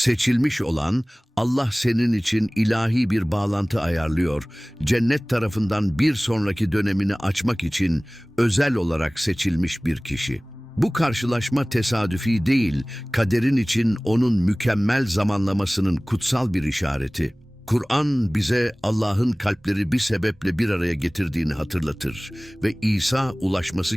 Seçilmiş olan Allah senin için ilahi bir bağlantı ayarlıyor. Cennet tarafından bir sonraki dönemini açmak için özel olarak seçilmiş bir kişi. Bu karşılaşma tesadüfi değil, kaderin için onun mükemmel zamanlamasının kutsal bir işareti. Kur'an bize Allah'ın kalpleri bir sebeple bir araya getirdiğini hatırlatır ve İsa ulaşması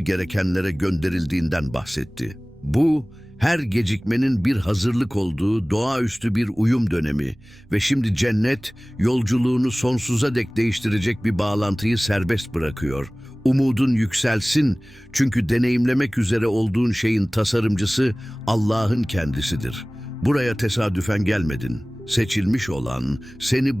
gerekenlere gönderildiğinden bahsetti. Bu, her gecikmenin bir hazırlık olduğu doğaüstü bir uyum dönemi ve şimdi cennet yolculuğunu sonsuza dek değiştirecek bir bağlantıyı serbest bırakıyor. Umudun yükselsin çünkü deneyimlemek üzere olduğun şeyin tasarımcısı Allah'ın kendisidir. Buraya tesadüfen gelmedin. Seçilmiş olan seni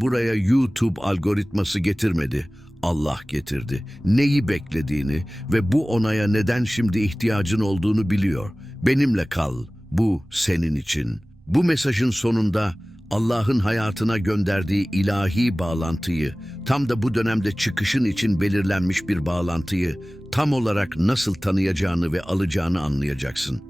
buraya YouTube algoritması getirmedi. Allah getirdi. Neyi beklediğini ve bu onaya neden şimdi ihtiyacın olduğunu biliyor. Benimle kal. Bu senin için. Bu mesajın sonunda Allah'ın hayatına gönderdiği ilahi bağlantıyı, tam da bu dönemde çıkışın için belirlenmiş bir bağlantıyı tam olarak nasıl tanıyacağını ve alacağını anlayacaksın.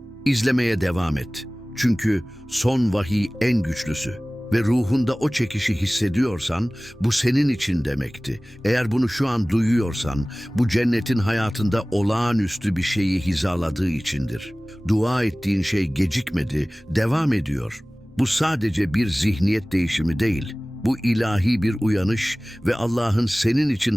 İzlemeye devam et. Çünkü son vahiy en güçlüsü ve ruhunda o çekişi hissediyorsan bu senin için demekti. Eğer bunu şu an duyuyorsan bu cennetin hayatında olağanüstü bir şeyi hizaladığı içindir. Dua ettiğin şey gecikmedi, devam ediyor. Bu sadece bir zihniyet değişimi değil. Bu ilahi bir uyanış ve Allah'ın senin için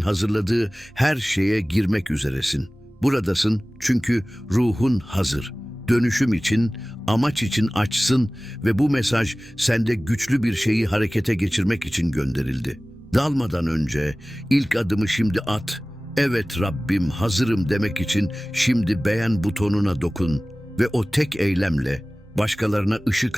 hazırladığı her şeye girmek üzeresin. Buradasın çünkü ruhun hazır dönüşüm için, amaç için açsın ve bu mesaj sende güçlü bir şeyi harekete geçirmek için gönderildi. Dalmadan önce ilk adımı şimdi at. Evet Rabbim hazırım demek için şimdi beğen butonuna dokun ve o tek eylemle başkalarına ışık,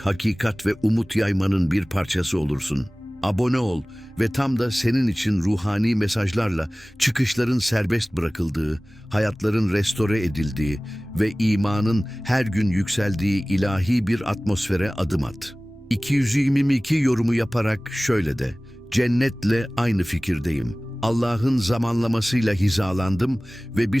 hakikat ve umut yaymanın bir parçası olursun. Abone ol ve tam da senin için ruhani mesajlarla çıkışların serbest bırakıldığı, hayatların restore edildiği ve imanın her gün yükseldiği ilahi bir atmosfere adım at. 222 yorumu yaparak şöyle de, cennetle aynı fikirdeyim. Allah'ın zamanlamasıyla hizalandım ve bir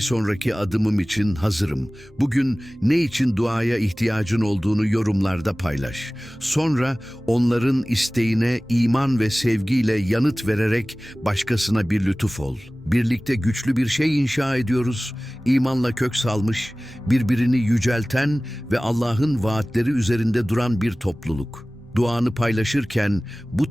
sonraki adımım için hazırım. Bugün ne için duaya ihtiyacın olduğunu yorumlarda paylaş. Sonra onların isteğine iman ve sevgiyle yanıt vererek başkasına bir lütuf ol. Birlikte güçlü bir şey inşa ediyoruz. İmanla kök salmış, birbirini yücelten ve Allah'ın vaatleri üzerinde duran bir topluluk. Duanı paylaşırken bu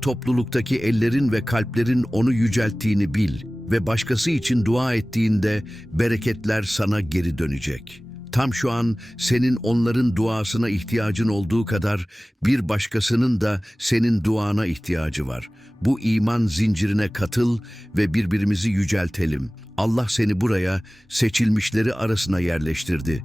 topluluktaki ellerin ve kalplerin onu yücelttiğini bil ve başkası için dua ettiğinde bereketler sana geri dönecek. Tam şu an senin onların duasına ihtiyacın olduğu kadar bir başkasının da senin duana ihtiyacı var. Bu iman zincirine katıl ve birbirimizi yüceltelim. Allah seni buraya seçilmişleri arasına yerleştirdi.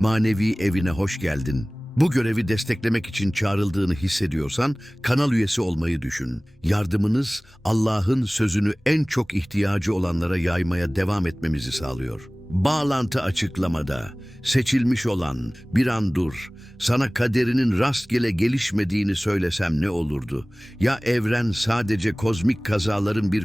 Manevi evine hoş geldin. Bu görevi desteklemek için çağrıldığını hissediyorsan kanal üyesi olmayı düşün. Yardımınız Allah'ın sözünü en çok ihtiyacı olanlara yaymaya devam etmemizi sağlıyor. Bağlantı açıklamada seçilmiş olan bir an dur. Sana kaderinin rastgele gelişmediğini söylesem ne olurdu? Ya evren sadece kozmik kazaların bir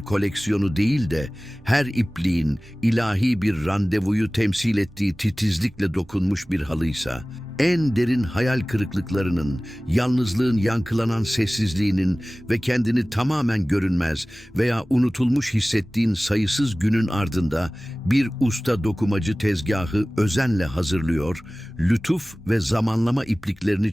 koleksiyonu değil de her ipliğin ilahi bir randevuyu temsil ettiği titizlikle dokunmuş bir halıysa, en derin hayal kırıklıklarının, yalnızlığın yankılanan sessizliğinin ve kendini tamamen görünmez veya unutulmuş hissettiğin sayısız günün ardında bir usta dokumacı tezgahı özenle hazırlıyor, lütuf ve zamanlama ipliklerini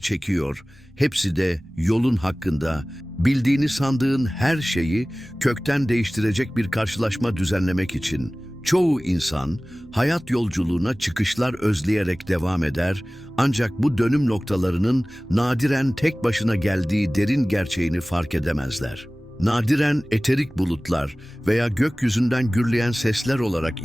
çekiyor. Hepsi de yolun hakkında, bildiğini sandığın her şeyi kökten değiştirecek bir karşılaşma düzenlemek için.'' Çoğu insan hayat yolculuğuna çıkışlar özleyerek devam eder ancak bu dönüm noktalarının nadiren tek başına geldiği derin gerçeğini fark edemezler. Nadiren eterik bulutlar veya gökyüzünden gürleyen sesler olarak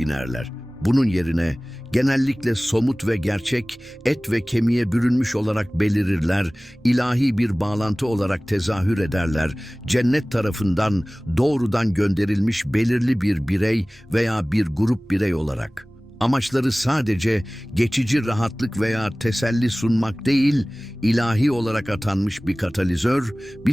inerler. Bunun yerine genellikle somut ve gerçek, et ve kemiğe bürünmüş olarak belirirler, ilahi bir bağlantı olarak tezahür ederler, cennet tarafından doğrudan gönderilmiş belirli bir birey veya bir grup birey olarak. Amaçları sadece geçici rahatlık veya teselli sunmak değil, ilahi olarak atanmış bir katalizör, bir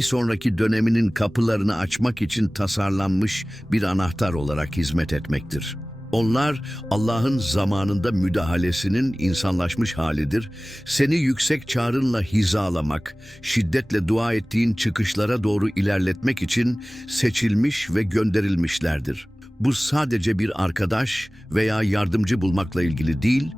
sonraki döneminin kapılarını açmak için tasarlanmış bir anahtar olarak hizmet etmektir. Onlar Allah'ın zamanında müdahalesinin insanlaşmış halidir. Seni yüksek çağrınla hizalamak, şiddetle dua ettiğin çıkışlara doğru ilerletmek için seçilmiş ve gönderilmişlerdir. Bu sadece bir arkadaş veya yardımcı bulmakla ilgili değil,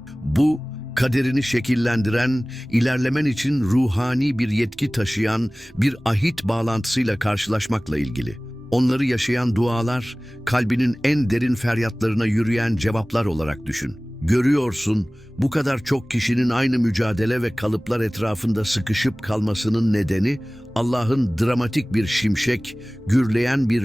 bu kaderini şekillendiren, ilerlemen için ruhani bir yetki taşıyan bir ahit bağlantısıyla karşılaşmakla ilgili. Onları yaşayan dualar, kalbinin en derin feryatlarına yürüyen cevaplar olarak düşün. Görüyorsun, bu kadar çok kişinin aynı mücadele ve kalıplar etrafında sıkışıp kalmasının nedeni Allah'ın dramatik bir şimşek, gürleyen bir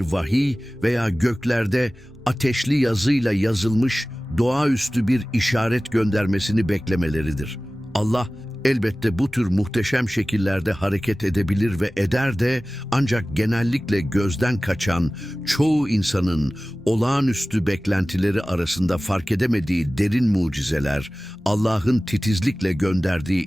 vahiy veya göklerde ateşli yazıyla yazılmış doğaüstü bir işaret göndermesini beklemeleridir. Allah elbette bu tür muhteşem şekillerde hareket edebilir ve eder de ancak genellikle gözden kaçan çoğu insanın olağanüstü beklentileri arasında fark edemediği derin mucizeler Allah'ın titizlikle gönderdiği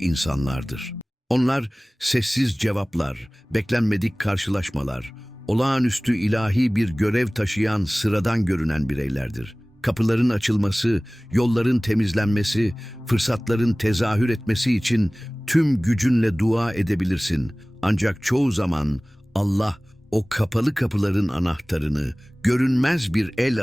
insanlardır. Onlar sessiz cevaplar, beklenmedik karşılaşmalar, olağanüstü ilahi bir görev taşıyan sıradan görünen bireylerdir. Kapıların açılması, yolların temizlenmesi, fırsatların tezahür etmesi için tüm gücünle dua edebilirsin. Ancak çoğu zaman Allah o kapalı kapıların anahtarını görünmez bir el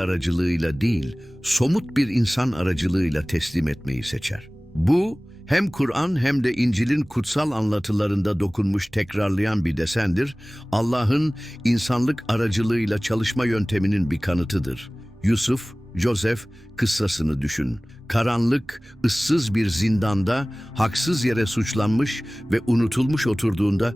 aracılığıyla değil, somut bir insan aracılığıyla teslim etmeyi seçer. Bu hem Kur'an hem de İncil'in kutsal anlatılarında dokunmuş tekrarlayan bir desendir. Allah'ın insanlık aracılığıyla çalışma yönteminin bir kanıtıdır. Yusuf, Joseph kıssasını düşün. Karanlık, ıssız bir zindanda haksız yere suçlanmış ve unutulmuş oturduğunda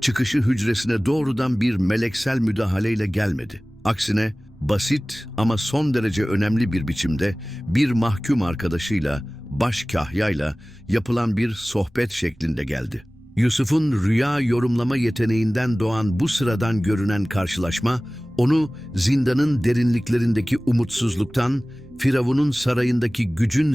çıkışı hücresine doğrudan bir meleksel müdahaleyle gelmedi. Aksine basit ama son derece önemli bir biçimde bir mahkum arkadaşıyla, baş kahyayla yapılan bir sohbet şeklinde geldi. Yusuf'un rüya yorumlama yeteneğinden doğan bu sıradan görünen karşılaşma, onu zindanın derinliklerindeki umutsuzluktan, Firavun'un sarayındaki gücün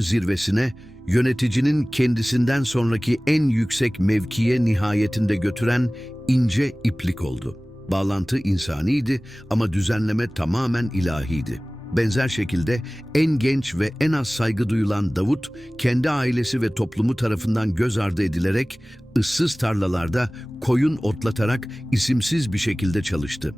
zirvesine, yöneticinin kendisinden sonraki en yüksek mevkiye nihayetinde götüren ince iplik oldu. Bağlantı insaniydi ama düzenleme tamamen ilahiydi. Benzer şekilde en genç ve en az saygı duyulan Davut, kendi ailesi ve toplumu tarafından göz ardı edilerek ıssız tarlalarda koyun otlatarak isimsiz bir şekilde çalıştı.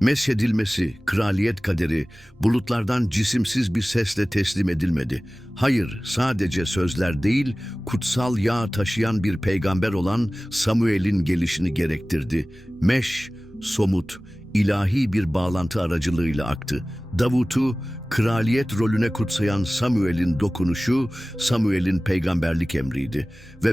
Meşhedilmesi, kraliyet kaderi, bulutlardan cisimsiz bir sesle teslim edilmedi. Hayır, sadece sözler değil, kutsal yağ taşıyan bir peygamber olan Samuel'in gelişini gerektirdi. Meş, somut, ilahi bir bağlantı aracılığıyla aktı. Davut'u kraliyet rolüne kutsayan Samuel'in dokunuşu Samuel'in peygamberlik emriydi ve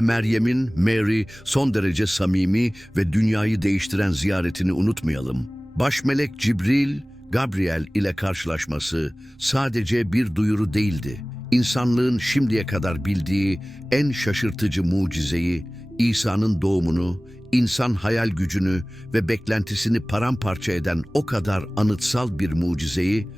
Meryem'in Mary son derece samimi ve dünyayı değiştiren ziyaretini unutmayalım. Başmelek Cibril, Gabriel ile karşılaşması sadece bir duyuru değildi. İnsanlığın şimdiye kadar bildiği en şaşırtıcı mucizeyi, İsa'nın doğumunu, insan hayal gücünü ve beklentisini paramparça eden o kadar anıtsal bir mucizeyi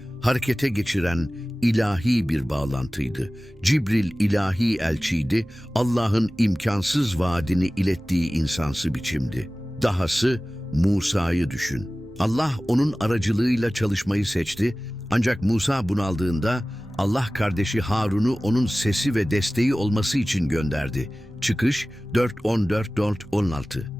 harekete geçiren ilahi bir bağlantıydı. Cibril ilahi elçiydi, Allah'ın imkansız vaadini ilettiği insansı biçimdi. Dahası Musa'yı düşün. Allah onun aracılığıyla çalışmayı seçti ancak Musa bunaldığında Allah kardeşi Harun'u onun sesi ve desteği olması için gönderdi. Çıkış 4.14-4.16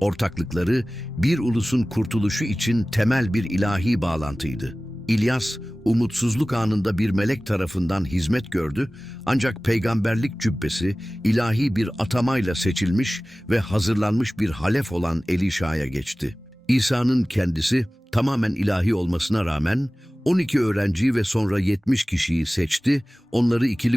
Ortaklıkları bir ulusun kurtuluşu için temel bir ilahi bağlantıydı. İlyas, umutsuzluk anında bir melek tarafından hizmet gördü ancak peygamberlik cübbesi ilahi bir atamayla seçilmiş ve hazırlanmış bir halef olan Elişa'ya geçti. İsa'nın kendisi tamamen ilahi olmasına rağmen 12 öğrenciyi ve sonra 70 kişiyi seçti, onları ikili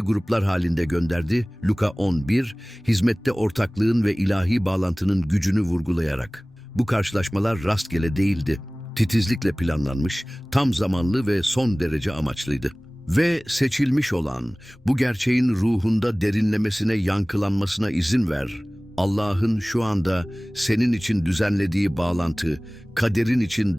gruplar halinde gönderdi. Luka 11, hizmette ortaklığın ve ilahi bağlantının gücünü vurgulayarak. Bu karşılaşmalar rastgele değildi. Titizlikle planlanmış, tam zamanlı ve son derece amaçlıydı. Ve seçilmiş olan, bu gerçeğin ruhunda derinlemesine yankılanmasına izin ver. Allah'ın şu anda senin için düzenlediği bağlantı, kaderin için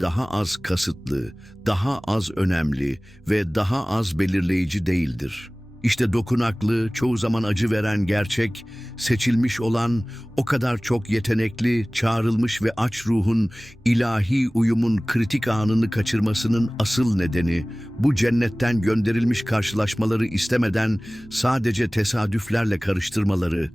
daha az kasıtlı, daha az önemli ve daha az belirleyici değildir. İşte dokunaklı, çoğu zaman acı veren gerçek, seçilmiş olan, o kadar çok yetenekli, çağrılmış ve aç ruhun ilahi uyumun kritik anını kaçırmasının asıl nedeni, bu cennetten gönderilmiş karşılaşmaları istemeden sadece tesadüflerle karıştırmaları,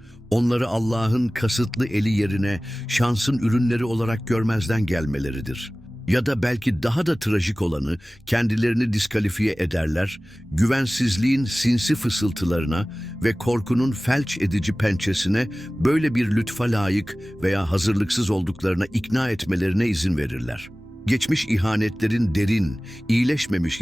onları Allah'ın kasıtlı eli yerine şansın ürünleri olarak görmezden gelmeleridir. Ya da belki daha da trajik olanı kendilerini diskalifiye ederler, güvensizliğin sinsi fısıltılarına ve korkunun felç edici pençesine böyle bir lütfa layık veya hazırlıksız olduklarına ikna etmelerine izin verirler. Geçmiş ihanetlerin derin, iyileşmemiş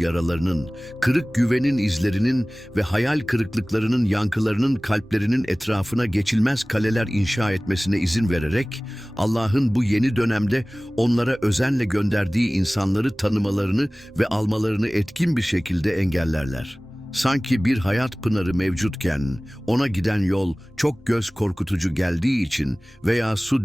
yaralarının, kırık güvenin izlerinin ve hayal kırıklıklarının yankılarının kalplerinin etrafına geçilmez kaleler inşa etmesine izin vererek, Allah'ın bu yeni dönemde onlara özenle gönderdiği insanları tanımalarını ve almalarını etkin bir şekilde engellerler. Sanki bir hayat pınarı mevcutken ona giden yol çok göz korkutucu geldiği için veya su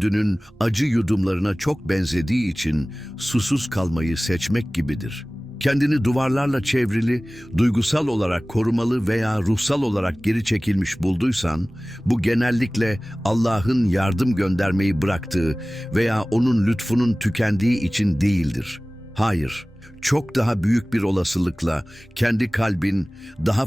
dünün acı yudumlarına çok benzediği için susuz kalmayı seçmek gibidir. Kendini duvarlarla çevrili, duygusal olarak korumalı veya ruhsal olarak geri çekilmiş bulduysan, bu genellikle Allah'ın yardım göndermeyi bıraktığı veya onun lütfunun tükendiği için değildir. Hayır, çok daha büyük bir olasılıkla kendi kalbin daha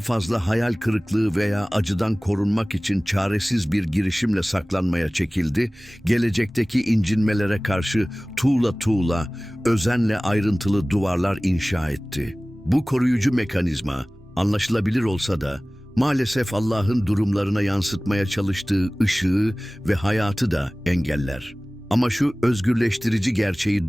fazla hayal kırıklığı veya acıdan korunmak için çaresiz bir girişimle saklanmaya çekildi, gelecekteki incinmelere karşı tuğla tuğla, özenle ayrıntılı duvarlar inşa etti. Bu koruyucu mekanizma, anlaşılabilir olsa da, maalesef Allah'ın durumlarına yansıtmaya çalıştığı ışığı ve hayatı da engeller. Ama şu özgürleştirici gerçeği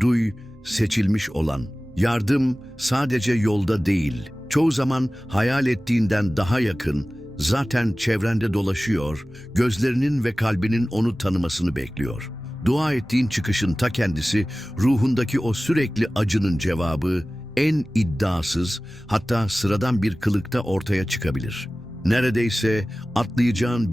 duy, seçilmiş olan. Yardım sadece yolda değil, çoğu zaman hayal ettiğinden daha yakın, zaten çevrende dolaşıyor, gözlerinin ve kalbinin onu tanımasını bekliyor. Dua ettiğin çıkışın ta kendisi, ruhundaki o sürekli acının cevabı, en iddiasız, hatta sıradan bir kılıkta ortaya çıkabilir.'' Neredeyse atlayacağın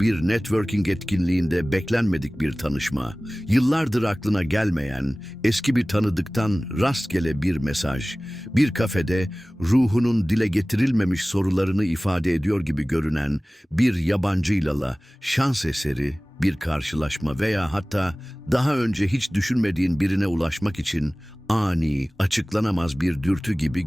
bir networking etkinliğinde beklenmedik bir tanışma, yıllardır aklına gelmeyen eski bir tanıdıktan rastgele bir mesaj, bir kafede ruhunun dile getirilmemiş sorularını ifade ediyor gibi görünen bir yabancıyla la şans eseri bir karşılaşma veya hatta daha önce hiç düşünmediğin birine ulaşmak için ani, açıklanamaz bir dürtü gibi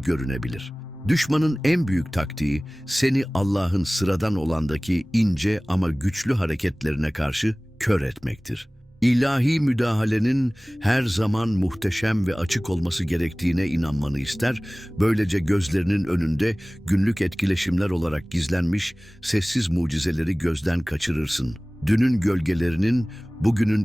görünebilir.'' Düşmanın en büyük taktiği seni Allah'ın sıradan olandaki ince ama güçlü hareketlerine karşı kör etmektir. İlahi müdahalenin her zaman muhteşem ve açık olması gerektiğine inanmanı ister, böylece gözlerinin önünde günlük etkileşimler olarak gizlenmiş sessiz mucizeleri gözden kaçırırsın. Dünün gölgelerinin bugünün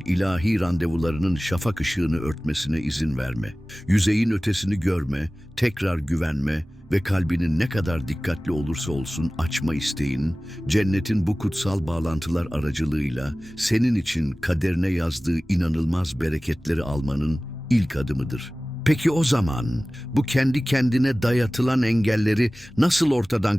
ilahi randevularının şafak ışığını örtmesine izin verme. Yüzeyin ötesini görme, tekrar güvenme, ve kalbinin ne kadar dikkatli olursa olsun açma isteğin, cennetin bu kutsal bağlantılar aracılığıyla senin için kaderine yazdığı inanılmaz bereketleri almanın ilk adımıdır. Peki o zaman bu kendi kendine dayatılan engelleri nasıl ortadan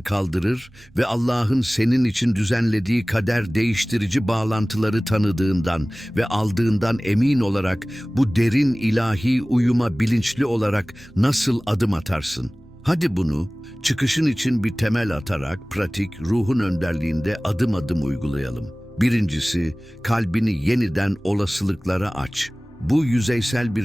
kaldırır ve Allah'ın senin için düzenlediği kader değiştirici bağlantıları tanıdığından ve aldığından emin olarak bu derin ilahi uyuma bilinçli olarak nasıl adım atarsın? Hadi bunu çıkışın için bir temel atarak pratik ruhun önderliğinde adım adım uygulayalım. Birincisi kalbini yeniden olasılıklara aç. Bu yüzeysel bir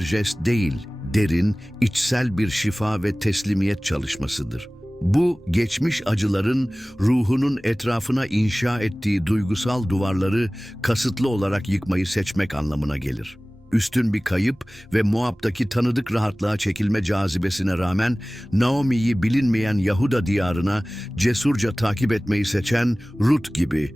jest değil, derin, içsel bir şifa ve teslimiyet çalışmasıdır. Bu geçmiş acıların ruhunun etrafına inşa ettiği duygusal duvarları kasıtlı olarak yıkmayı seçmek anlamına gelir üstün bir kayıp ve Moab'daki tanıdık rahatlığa çekilme cazibesine rağmen Naomi'yi bilinmeyen Yahuda diyarına cesurca takip etmeyi seçen Rut gibi.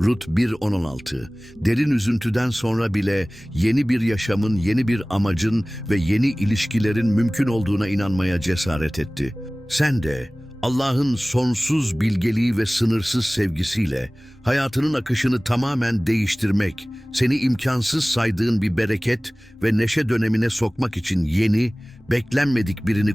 Rut 1.16 Derin üzüntüden sonra bile yeni bir yaşamın, yeni bir amacın ve yeni ilişkilerin mümkün olduğuna inanmaya cesaret etti. Sen de Allah'ın sonsuz bilgeliği ve sınırsız sevgisiyle hayatının akışını tamamen değiştirmek, seni imkansız saydığın bir bereket ve neşe dönemine sokmak için yeni, beklenmedik birini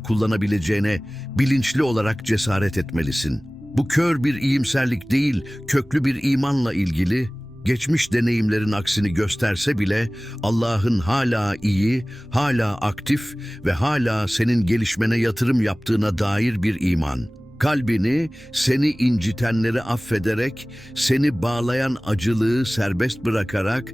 kullanabileceğine bilinçli olarak cesaret etmelisin. Bu kör bir iyimserlik değil, köklü bir imanla ilgili geçmiş deneyimlerin aksini gösterse bile Allah'ın hala iyi, hala aktif ve hala senin gelişmene yatırım yaptığına dair bir iman. Kalbini seni incitenleri affederek, seni bağlayan acılığı serbest bırakarak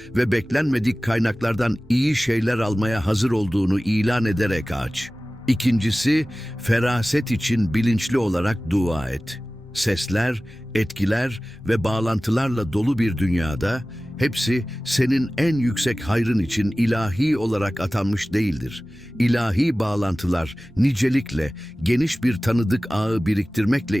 ve beklenmedik kaynaklardan iyi şeyler almaya hazır olduğunu ilan ederek aç. İkincisi, feraset için bilinçli olarak dua et. Sesler, etkiler ve bağlantılarla dolu bir dünyada hepsi senin en yüksek hayrın için ilahi olarak atanmış değildir. İlahi bağlantılar nicelikle, geniş bir tanıdık ağı biriktirmekle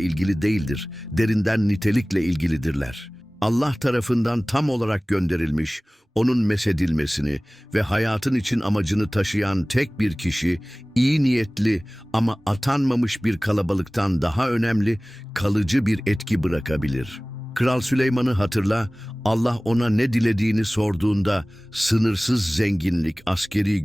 ilgili değildir, derinden nitelikle ilgilidirler. Allah tarafından tam olarak gönderilmiş, onun mesedilmesini ve hayatın için amacını taşıyan tek bir kişi, iyi niyetli ama atanmamış bir kalabalıktan daha önemli, kalıcı bir etki bırakabilir. Kral Süleyman'ı hatırla, Allah ona ne dilediğini sorduğunda sınırsız zenginlik, askeri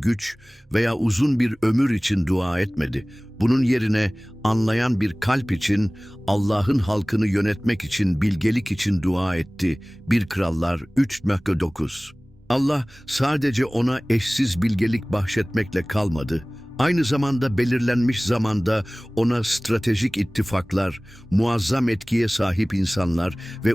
güç veya uzun bir ömür için dua etmedi. Bunun yerine anlayan bir kalp için, Allah'ın halkını yönetmek için, bilgelik için dua etti. 1 Krallar 3.9 Allah sadece ona eşsiz bilgelik bahşetmekle kalmadı. Aynı zamanda belirlenmiş zamanda ona stratejik ittifaklar, muazzam etkiye sahip insanlar ve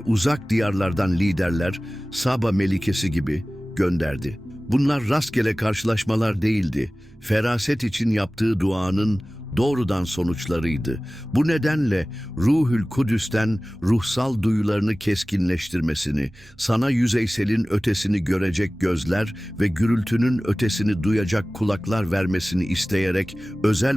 uzak diyarlardan liderler, Saba Melikesi gibi gönderdi. Bunlar rastgele karşılaşmalar değildi. Feraset için yaptığı duanın doğrudan sonuçlarıydı. Bu nedenle Ruhül Kudüs'ten ruhsal duyularını keskinleştirmesini, sana yüzeyselin ötesini görecek gözler ve gürültünün ötesini duyacak kulaklar vermesini isteyerek özel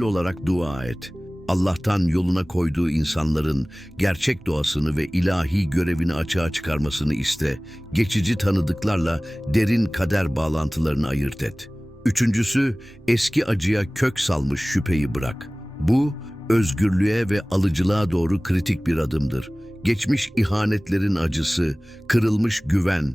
olarak dua et. Allah'tan yoluna koyduğu insanların gerçek doğasını ve ilahi görevini açığa çıkarmasını iste. Geçici tanıdıklarla derin kader bağlantılarını ayırt et. Üçüncüsü, eski acıya kök salmış şüpheyi bırak. Bu, özgürlüğe ve alıcılığa doğru kritik bir adımdır. Geçmiş ihanetlerin acısı, kırılmış güven,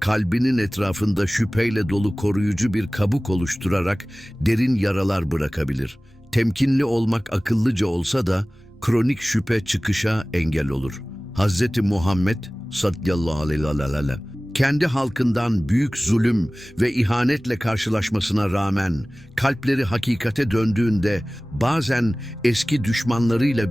kalbinin etrafında şüpheyle dolu koruyucu bir kabuk oluşturarak derin yaralar bırakabilir. Temkinli olmak akıllıca olsa da kronik şüphe çıkışa engel olur. Hz. Muhammed sallallahu aleyhi ve sellem kendi halkından büyük zulüm ve ihanetle karşılaşmasına rağmen kalpleri hakikate döndüğünde bazen eski düşmanlarıyla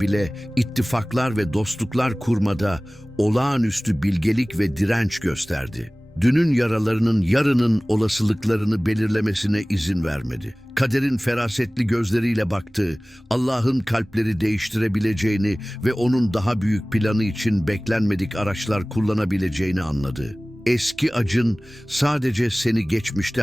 bile ittifaklar ve dostluklar kurmada olağanüstü bilgelik ve direnç gösterdi. Dünün yaralarının yarının olasılıklarını belirlemesine izin vermedi. Kaderin ferasetli gözleriyle baktı, Allah'ın kalpleri değiştirebileceğini ve onun daha büyük planı için beklenmedik araçlar kullanabileceğini anladı. Eski acın sadece seni geçmişte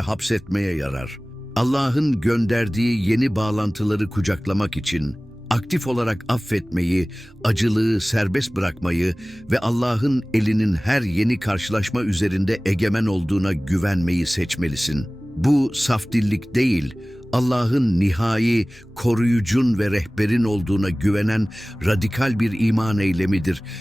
hapsetmeye yarar. Allah'ın gönderdiği yeni bağlantıları kucaklamak için aktif olarak affetmeyi, acılığı serbest bırakmayı ve Allah'ın elinin her yeni karşılaşma üzerinde egemen olduğuna güvenmeyi seçmelisin. Bu saf dillik değil, Allah'ın nihai, koruyucun ve rehberin olduğuna güvenen radikal bir iman eylemidir.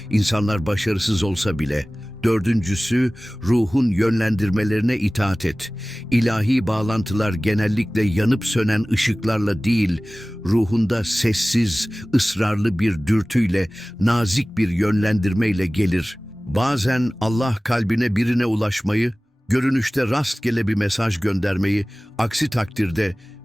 İnsanlar başarısız olsa bile. Dördüncüsü, ruhun yönlendirmelerine itaat et. İlahi bağlantılar genellikle yanıp sönen ışıklarla değil, ruhunda sessiz, ısrarlı bir dürtüyle, nazik bir yönlendirmeyle gelir. Bazen Allah kalbine birine ulaşmayı, görünüşte rastgele bir mesaj göndermeyi, aksi takdirde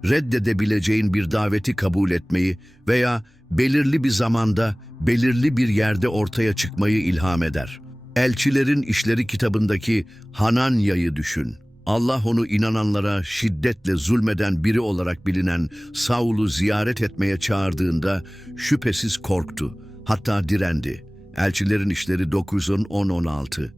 reddedebileceğin bir daveti kabul etmeyi veya belirli bir zamanda, belirli bir yerde ortaya çıkmayı ilham eder. Elçilerin İşleri kitabındaki Hananya'yı düşün. Allah onu inananlara şiddetle zulmeden biri olarak bilinen Saul'u ziyaret etmeye çağırdığında şüphesiz korktu, hatta direndi. Elçilerin İşleri 9-10-16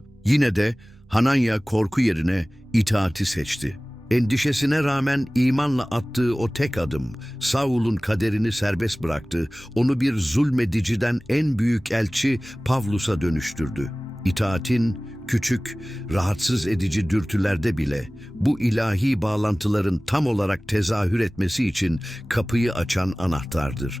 Yine de Hananya korku yerine itaati seçti. Endişesine rağmen imanla attığı o tek adım, Saul'un kaderini serbest bıraktı, onu bir zulmediciden en büyük elçi Pavlus'a dönüştürdü. İtaatin küçük, rahatsız edici dürtülerde bile bu ilahi bağlantıların tam olarak tezahür etmesi için kapıyı açan anahtardır.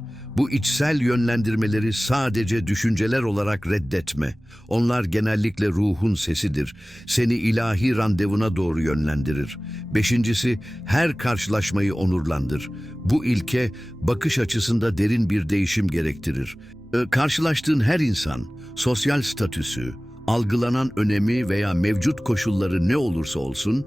Bu içsel yönlendirmeleri sadece düşünceler olarak reddetme. Onlar genellikle ruhun sesidir. Seni ilahi randevuna doğru yönlendirir. Beşincisi, her karşılaşmayı onurlandır. Bu ilke bakış açısında derin bir değişim gerektirir. Ee, Karşılaştığın her insan, sosyal statüsü, algılanan önemi veya mevcut koşulları ne olursa olsun,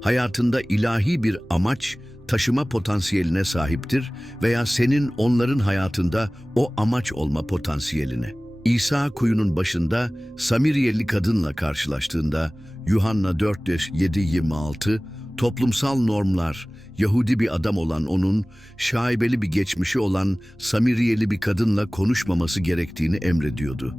hayatında ilahi bir amaç taşıma potansiyeline sahiptir veya senin onların hayatında o amaç olma potansiyeline. İsa kuyunun başında Samiriyeli kadınla karşılaştığında Yuhanna 4 7-26 toplumsal normlar, Yahudi bir adam olan onun, şaibeli bir geçmişi olan Samiriyeli bir kadınla konuşmaması gerektiğini emrediyordu.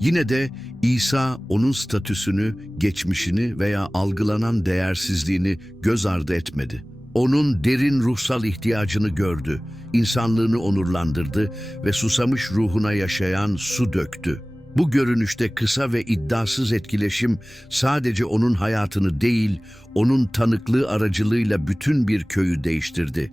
Yine de İsa onun statüsünü, geçmişini veya algılanan değersizliğini göz ardı etmedi. Onun derin ruhsal ihtiyacını gördü, insanlığını onurlandırdı ve susamış ruhuna yaşayan su döktü. Bu görünüşte kısa ve iddiasız etkileşim sadece onun hayatını değil, onun tanıklığı aracılığıyla bütün bir köyü değiştirdi.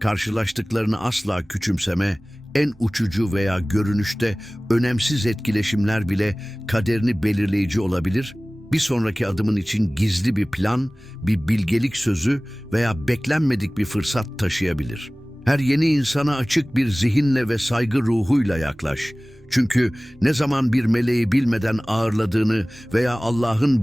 Karşılaştıklarını asla küçümseme, en uçucu veya görünüşte önemsiz etkileşimler bile kaderini belirleyici olabilir, bir sonraki adımın için gizli bir plan, bir bilgelik sözü veya beklenmedik bir fırsat taşıyabilir. Her yeni insana açık bir zihinle ve saygı ruhuyla yaklaş. Çünkü ne zaman bir meleği bilmeden ağırladığını veya Allah'ın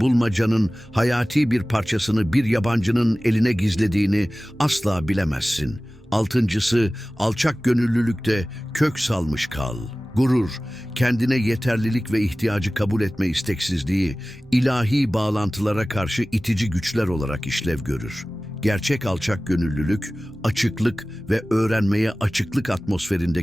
bulmacanın hayati bir parçasını bir yabancının eline gizlediğini asla bilemezsin. Altıncısı alçak gönüllülükte kök salmış kal. Gurur, kendine yeterlilik ve ihtiyacı kabul etme isteksizliği, ilahi bağlantılara karşı itici güçler olarak işlev görür. Gerçek alçak gönüllülük, açıklık ve öğrenmeye açıklık atmosferinde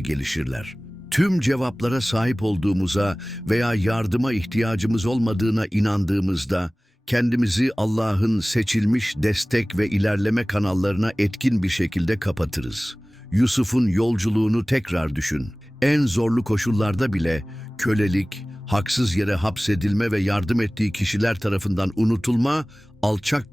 gelişirler. Tüm cevaplara sahip olduğumuza veya yardıma ihtiyacımız olmadığına inandığımızda, kendimizi Allah'ın seçilmiş destek ve ilerleme kanallarına etkin bir şekilde kapatırız. Yusuf'un yolculuğunu tekrar düşün. En zorlu koşullarda bile kölelik, haksız yere hapsedilme ve yardım ettiği kişiler tarafından unutulma, alçak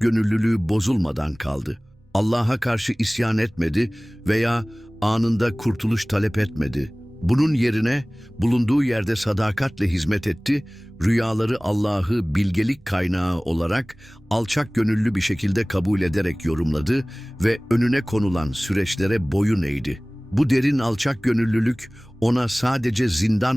gönüllülüğü bozulmadan kaldı. Allah'a karşı isyan etmedi veya anında kurtuluş talep etmedi. Bunun yerine bulunduğu yerde sadakatle hizmet etti, rüyaları Allah'ı bilgelik kaynağı olarak alçak gönüllü bir şekilde kabul ederek yorumladı ve önüne konulan süreçlere boyun eğdi. Bu derin alçak gönüllülük ona sadece zindan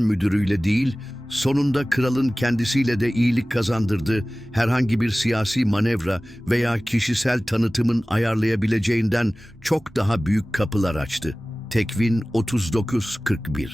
müdürüyle değil, sonunda kralın kendisiyle de iyilik kazandırdı, herhangi bir siyasi manevra veya kişisel tanıtımın ayarlayabileceğinden çok daha büyük kapılar açtı. Tekvin 39-41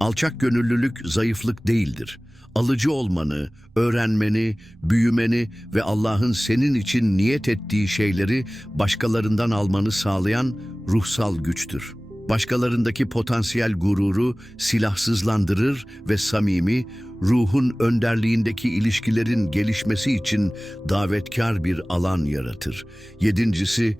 Alçak gönüllülük zayıflık değildir. Alıcı olmanı, öğrenmeni, büyümeni ve Allah'ın senin için niyet ettiği şeyleri başkalarından almanı sağlayan ruhsal güçtür. Başkalarındaki potansiyel gururu silahsızlandırır ve samimi, ruhun önderliğindeki ilişkilerin gelişmesi için davetkar bir alan yaratır. Yedincisi,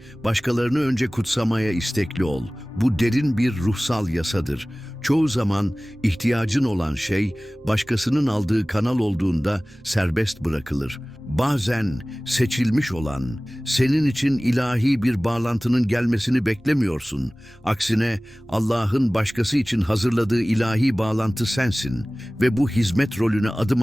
başkalarını önce kutsamaya istekli ol. Bu derin bir ruhsal yasadır. Çoğu zaman ihtiyacın olan şey başkasının aldığı kanal olduğunda serbest bırakılır. Bazen seçilmiş olan, senin için ilahi bir bağlantının gelmesini beklemiyorsun. Aksine Allah'ın başkası için hazırladığı ilahi bağlantı sensin ve bu hizmet rolüne adım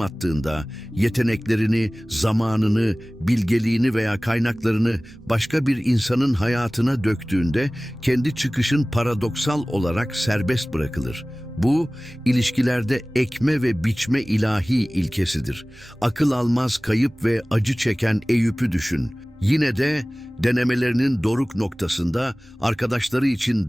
attığında yeteneklerini, zamanını, bilgeliğini veya kaynaklarını başka bir insanın hayatına döktüğünde kendi çıkışın paradoksal olarak serbest bırakılır. Bu, ilişkilerde ekme ve biçme ilahi ilkesidir. Akıl almaz kayıp ve acı çeken Eyüp'ü düşün. Yine de denemelerinin doruk noktasında arkadaşları için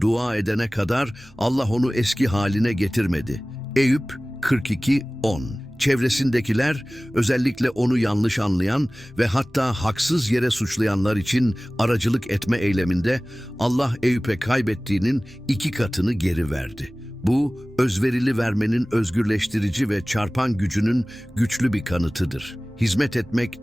dua edene kadar Allah onu eski haline getirmedi. Eyüp 42-10 Çevresindekiler özellikle onu yanlış anlayan ve hatta haksız yere suçlayanlar için aracılık etme eyleminde Allah Eyüp'e kaybettiğinin iki katını geri verdi. Bu, özverili vermenin özgürleştirici ve çarpan gücünün güçlü bir kanıtıdır. Hizmet etmek,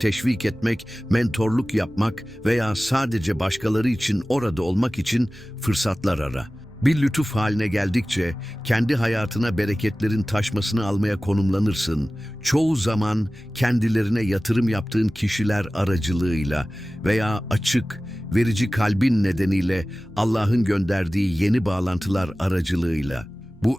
teşvik etmek, mentorluk yapmak veya sadece başkaları için orada olmak için fırsatlar ara. Bir lütuf haline geldikçe kendi hayatına bereketlerin taşmasını almaya konumlanırsın. Çoğu zaman kendilerine yatırım yaptığın kişiler aracılığıyla veya açık, verici kalbin nedeniyle Allah'ın gönderdiği yeni bağlantılar aracılığıyla. Bu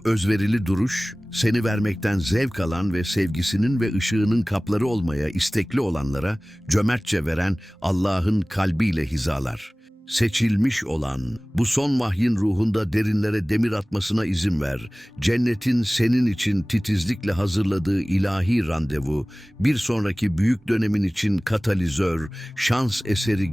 özverili duruş, seni vermekten zevk alan ve sevgisinin ve ışığının kapları olmaya istekli olanlara cömertçe veren Allah'ın kalbiyle hizalar. Seçilmiş olan, bu son vahyin ruhunda derinlere demir atmasına izin ver. Cennetin senin için titizlikle hazırladığı ilahi randevu, bir sonraki büyük dönemin için katalizör, şans eseri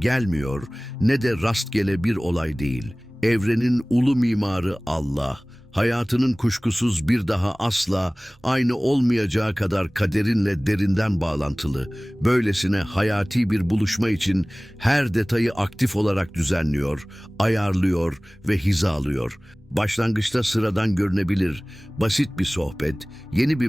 gelmiyor, ne de rastgele bir olay değil. Evrenin ulu mimarı Allah, hayatının kuşkusuz bir daha asla aynı olmayacağı kadar kaderinle derinden bağlantılı. Böylesine hayati bir buluşma için her detayı aktif olarak düzenliyor, ayarlıyor ve hizalıyor. Başlangıçta sıradan görünebilir, basit bir sohbet, yeni bir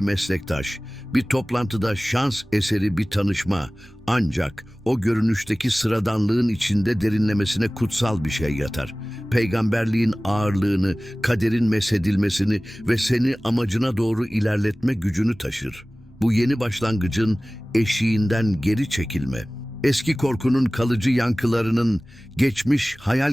meslektaş, bir toplantıda şans eseri bir tanışma. Ancak o görünüşteki sıradanlığın içinde derinlemesine kutsal bir şey yatar. Peygamberliğin ağırlığını, kaderin mesedilmesini ve seni amacına doğru ilerletme gücünü taşır. Bu yeni başlangıcın eşiğinden geri çekilme. Eski korkunun kalıcı yankılarının, geçmiş hayal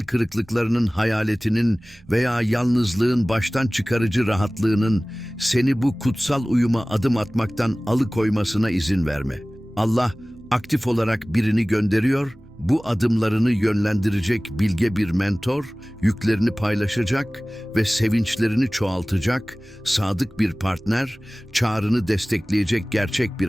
kırıklıklarının hayaletinin veya yalnızlığın baştan çıkarıcı rahatlığının seni bu kutsal uyuma adım atmaktan alıkoymasına izin verme. Allah aktif olarak birini gönderiyor, bu adımlarını yönlendirecek bilge bir mentor, yüklerini paylaşacak ve sevinçlerini çoğaltacak, sadık bir partner, çağrını destekleyecek gerçek bir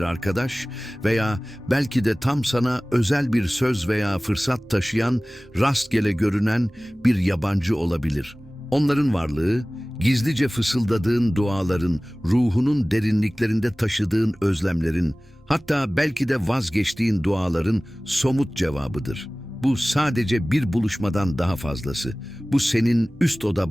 arkadaş veya belki de tam sana özel bir söz veya fırsat taşıyan, rastgele görünen bir yabancı olabilir. Onların varlığı, gizlice fısıldadığın duaların, ruhunun derinliklerinde taşıdığın özlemlerin, hatta belki de vazgeçtiğin duaların somut cevabıdır. Bu sadece bir buluşmadan daha fazlası. Bu senin üst oda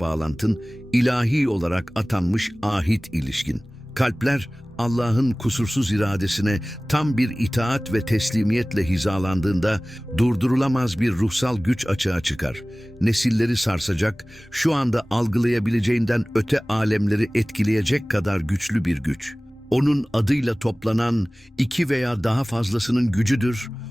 bağlantın, ilahi olarak atanmış ahit ilişkin. Kalpler Allah'ın kusursuz iradesine tam bir itaat ve teslimiyetle hizalandığında durdurulamaz bir ruhsal güç açığa çıkar. Nesilleri sarsacak, şu anda algılayabileceğinden öte alemleri etkileyecek kadar güçlü bir güç. Onun adıyla toplanan iki veya daha fazlasının gücüdür,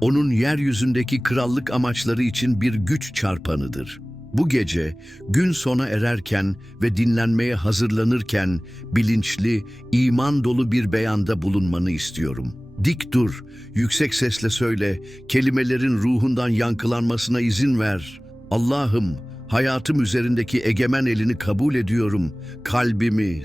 onun yeryüzündeki krallık amaçları için bir güç çarpanıdır. Bu gece gün sona ererken ve dinlenmeye hazırlanırken bilinçli, iman dolu bir beyanda bulunmanı istiyorum. Dik dur, yüksek sesle söyle, kelimelerin ruhundan yankılanmasına izin ver. Allah'ım, hayatım üzerindeki egemen elini kabul ediyorum. Kalbimi,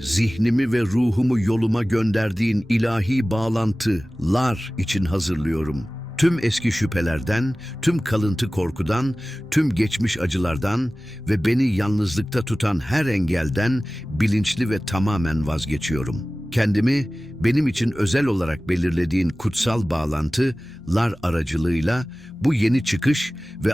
zihnimi ve ruhumu yoluma gönderdiğin ilahi bağlantılar için hazırlıyorum. Tüm eski şüphelerden, tüm kalıntı korkudan, tüm geçmiş acılardan ve beni yalnızlıkta tutan her engelden bilinçli ve tamamen vazgeçiyorum. Kendimi benim için özel olarak belirlediğin kutsal bağlantılar aracılığıyla bu yeni çıkış ve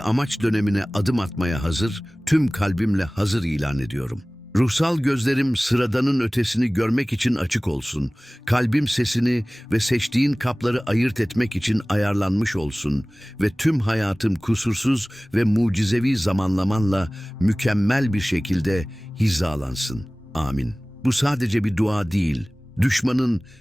amaç dönemine adım atmaya hazır, tüm kalbimle hazır ilan ediyorum. Ruhsal gözlerim sıradanın ötesini görmek için açık olsun. Kalbim sesini ve seçtiğin kapları ayırt etmek için ayarlanmış olsun ve tüm hayatım kusursuz ve mucizevi zamanlamanla mükemmel bir şekilde hizalansın. Amin. Bu sadece bir dua değil. Düşmanın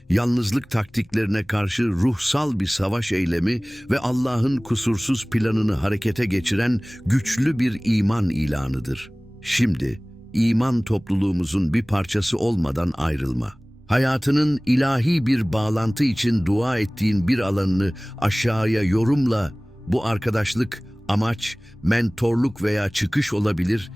yalnızlık taktiklerine karşı ruhsal bir savaş eylemi ve Allah'ın kusursuz planını harekete geçiren güçlü bir iman ilanıdır. Şimdi iman topluluğumuzun bir parçası olmadan ayrılma. Hayatının ilahi bir bağlantı için dua ettiğin bir alanını aşağıya yorumla. Bu arkadaşlık, amaç, mentorluk veya çıkış olabilir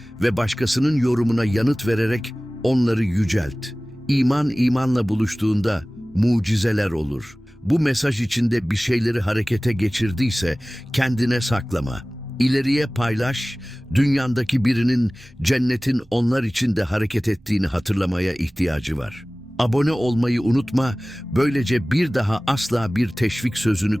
ve başkasının yorumuna yanıt vererek onları yücelt. İman imanla buluştuğunda mucizeler olur. Bu mesaj içinde bir şeyleri harekete geçirdiyse kendine saklama. İleriye paylaş, dünyandaki birinin cennetin onlar için de hareket ettiğini hatırlamaya ihtiyacı var. Abone olmayı unutma, böylece bir daha asla bir teşvik sözünü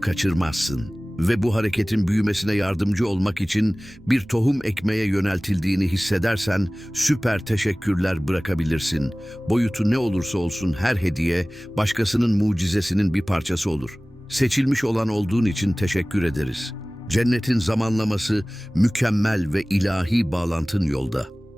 kaçırmazsın. Ve bu hareketin büyümesine yardımcı olmak için bir tohum ekmeye yöneltildiğini hissedersen süper teşekkürler bırakabilirsin. Boyutu ne olursa olsun her hediye başkasının mucizesinin bir parçası olur. Seçilmiş olan olduğun için teşekkür ederiz. Cennetin zamanlaması mükemmel ve ilahi bağlantın yolda.